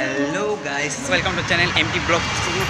Hello guys welcome to channel MT blog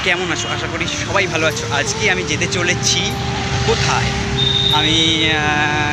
কেমন আছো? আশা করি সবাই ভালো আছো। আজকে আমি যেতে চলেছি কোথায়? আমি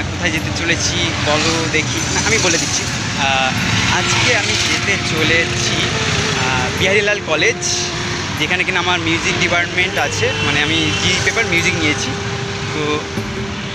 কোথায় যেতে চলেছি বলো দেখি। আমি বলে দিচ্ছি। আজকে আমি যেতে চলেছি বিহারিলাল কলেজ, যেখানে কিনা আমার মিউজিক ডিপার্টমেন্ট আছে। মানে আমি জি পেপার মিউজিক নিয়েছি। তো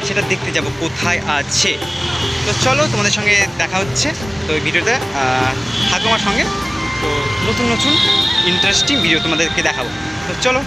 সেটা দেখতে যাব কোথায় আছে। তো চলো তোমাদের সঙ্গে দেখা হচ্ছে। তো ভিডিওটা থাকো আমার সঙ্গে। তো নতুন নতুন ইন্টারেস্টিং ভিডিও তোমাদেরকে দেখাবো। তো চলো।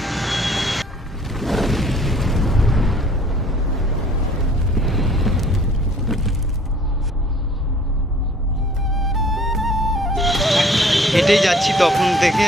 হেঁটেই যাচ্ছি তখন থেকে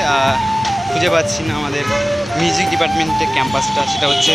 খুঁজে পাচ্ছি না আমাদের মিউজিক ডিপার্টমেন্টের ক্যাম্পাসটা সেটা হচ্ছে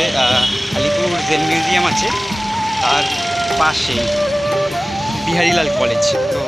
আলিপুর জেল মিউজিয়াম আছে, তার পাশেই বিহারীলাল কলেজ তো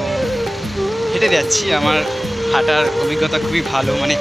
হেঁটে যাচ্ছি, আমার হাঁটার অভিজ্ঞতা খুবই ভালো মানে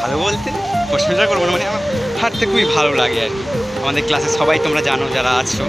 ভালো বলতে প্রশংসা করব না মানে আমার হাঁটতে খুবই ভালো লাগে আর কি। আমাদের ক্লাসে সবাই তোমরা জানো যারা আছো,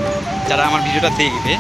যারা আমার ভিডিওটা দেখবে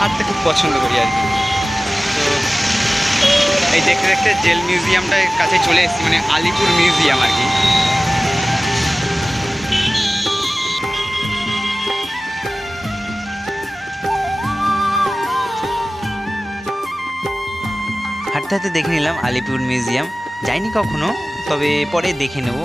হাঁটতে খুব পছন্দ করি আর কি। তো এই দেখতে দেখতে জেল মিউজিয়ামটার কাছে চলে এসেছি মানে আলিপুর মিউজিয়াম আর কি। হাঁটতে দেখে নিলাম আলিপুর মিউজিয়াম। যাইনি কখনো, তবে পরে দেখে নেব।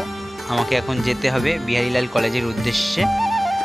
আমাকে এখন যেতে হবে বিহারীলাল কলেজের উদ্দেশ্যে।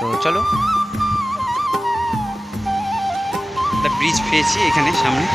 তো চলো। ব্রিজ পেয়েছি এখানে, সামনে।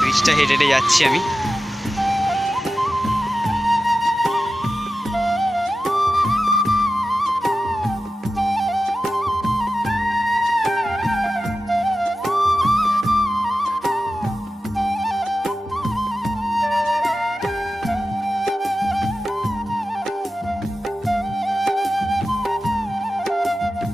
ব্রিজটা হেঁটে হেঁটে যাচ্ছি আমি।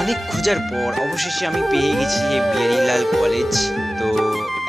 অনেক খোঁজার পর অবশেষে আমি পেয়ে গেছি এই বিহারীলাল কলেজ। তো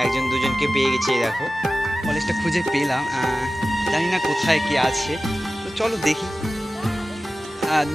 একজন দুজনকে পেয়ে গেছি এই দেখো। কলেজটা খুঁজে পেলাম জানি না কোথায় কি আছে। তো চলো দেখি।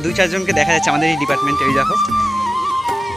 দু চারজনকে দেখা যাচ্ছে আমাদের এই ডিপার্টমেন্টে এই দেখো।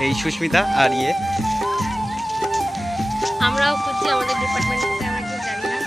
এই সুস্মিতা আর ইয়ে। আমরাও খুঁজছি আমাদের ডিপার্টমেন্ট আমরা কেউ জানি না।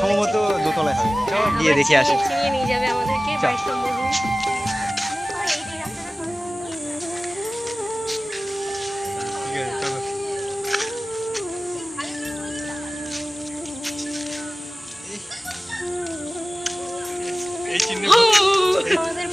সম্ভবত দোতলায় হবে। চলো গিয়ে দেখে আসি। নিয়ে যাবে আমাদেরকে চল। বাইশ নম্বর রুম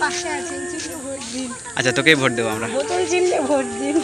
পাশে আছে ভোট দিন। আচ্ছা তোকেই ভোট দেবো আমরা। বোতল চিহ্নে ভোট দিন।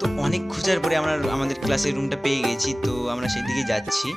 তো অনেক খোঁজার পরে আমরা আমাদের ক্লাসের রুমটা পেয়ে গেছি তো আমরা সেই দিকে যাচ্ছি।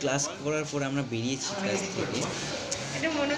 ক্লাস করার পর আমরা বেরিয়েছি ক্লাস থেকে। মনে মনে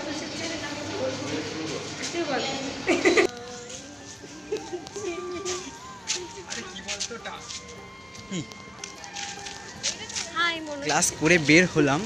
ক্লাস করে বের হলাম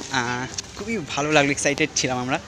খুবই ভালো লাগল এক্সাইটেড ছিলাম আমরা।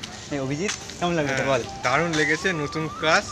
অভিজিৎ কেমন লাগল বল? হ্যাঁ, দারুণ লেগেছে নতুন ক্লাস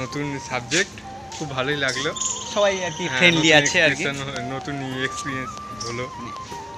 নতুন সাবজেক্ট খুব ভালোই লাগল। সবাই আর কি হ্যাঁ, ফ্রেন্ডলি আছে আর কি। নতুন এক্সপিরিয়েন্স হলো।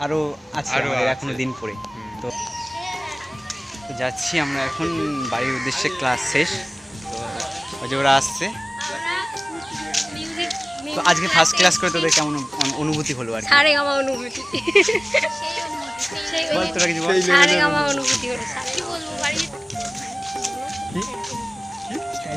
আরও আছে আরও আমাদের আছে। এখনও দিন পরে তো যাচ্ছি আমরা এখন বাড়ির উদ্দেশ্যে ক্লাস শেষ। তো ওই যে ওরা আসছে। তো আজকে ফার্স্ট ক্লাস করে তোদের কেমন অনুভূতি হলো আর কি? সারে গামা অনুভূতি। সেই বল তোরা কিছু বল। সেই সারে গামা অনুভূতি হলো কি? বলব বাড়ি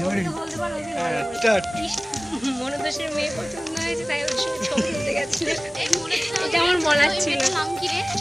তো বলতে পারো যে ভালো বলেছে। স্টার্ট ইস, মনোদোষের মেয়ে পছন্দ হয়েছে তাই ওর সঙ্গে ছবি তুলতে গেছিল এটা আমার বলার ছিল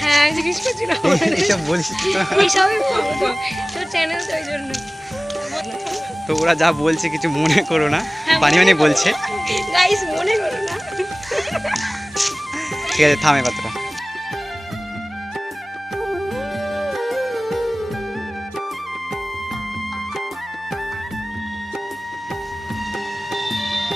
হ্যাঁ জিজ্ঞেস করছিলাম এইসব বলছি এইসবই তোর চ্যানেল তো ওই জন্য তো ওরা যা বলছে কিছু মনে করো না। বানি বানি বলছে। গাইস মনে করো না। ঠিক আছে থামে পাত্রা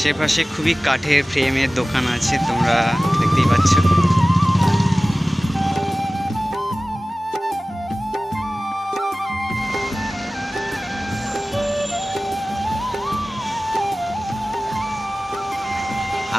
আশেপাশে খুবই কাঠের ফ্রেমের দোকান আছে, তোমরা দেখতেই পাচ্ছ।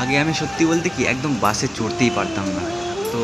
আগে আমি সত্যি বলতে কি, একদম বাসে চড়তেই পারতাম না। তো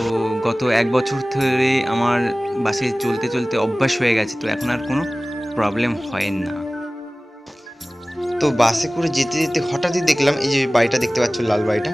গত এক বছর ধরে আমার বাসে চলতে চলতে অভ্যাস হয়ে গেছে, তো এখন আর কোনো প্রবলেম হয় না। তো বাসে করে যেতে যেতে হঠাৎই দেখলাম, এই যে বাড়িটা দেখতে পাচ্ছ, লাল বাড়িটা,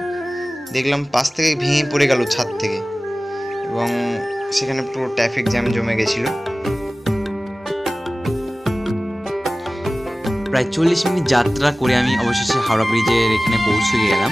দেখলাম পাশ থেকে ভেঙে পড়ে গেল ছাদ থেকে এবং সেখানে পুরো ট্রাফিক জ্যাম জমে গেছিল। প্রায় চল্লিশ মিনিট যাত্রা করে আমি অবশেষে হাওড়া ব্রিজের এখানে পৌঁছে গেলাম।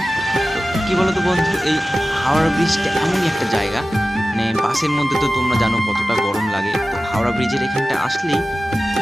কী বলো তো বন্ধু, এই হাওড়া ব্রিজটা এমনই একটা জায়গা মানে বাসের মধ্যে তো তোমরা জানো কতটা গরম লাগে। তো হাওড়া ব্রিজের এখানটা আসলেই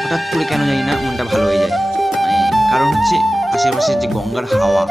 হঠাৎ করে কেন জানি না মনটা ভালো হয়ে যায়। কারণ হচ্ছে আশেপাশে যে গঙ্গার হাওয়া,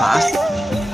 বাস,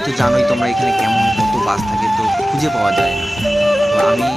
তো জানোই তোমরা এখানে কেমন কত বাস থাকে, তো খুঁজে পাওয়া যায় না। তো আমি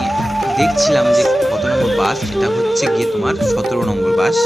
দেখছিলাম যে কত নম্বর বাস, এটা হচ্ছে গিয়ে তোমার সতেরো নম্বর বাস।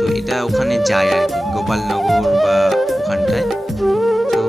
তো এটা ওখানে যায় আর কি, গোপালনগর বা ওখানটায়। তো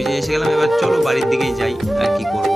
বিজয় এসে গেলাম, এবার চলো বাড়ির দিকেই যাই আর কি করব।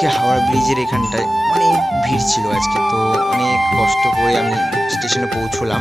আজকে হাওড়া ব্রিজের এখানটায় অনেক ভিড় ছিল আজকে, তো অনেক কষ্ট করে আমি স্টেশনে পৌঁছলাম।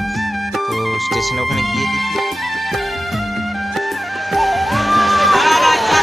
তো স্টেশনে ওখানে গিয়ে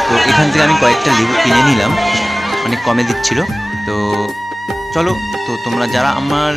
তো এখান থেকে আমি কয়েকটা লেবু কিনে নিলাম, অনেক কমে দিচ্ছিল। তো চলো, তো তোমরা যারা আমার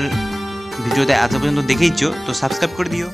ভিডিওতে এত পর্যন্ত দেখেইছো, তো সাবস্ক্রাইব করে দিও।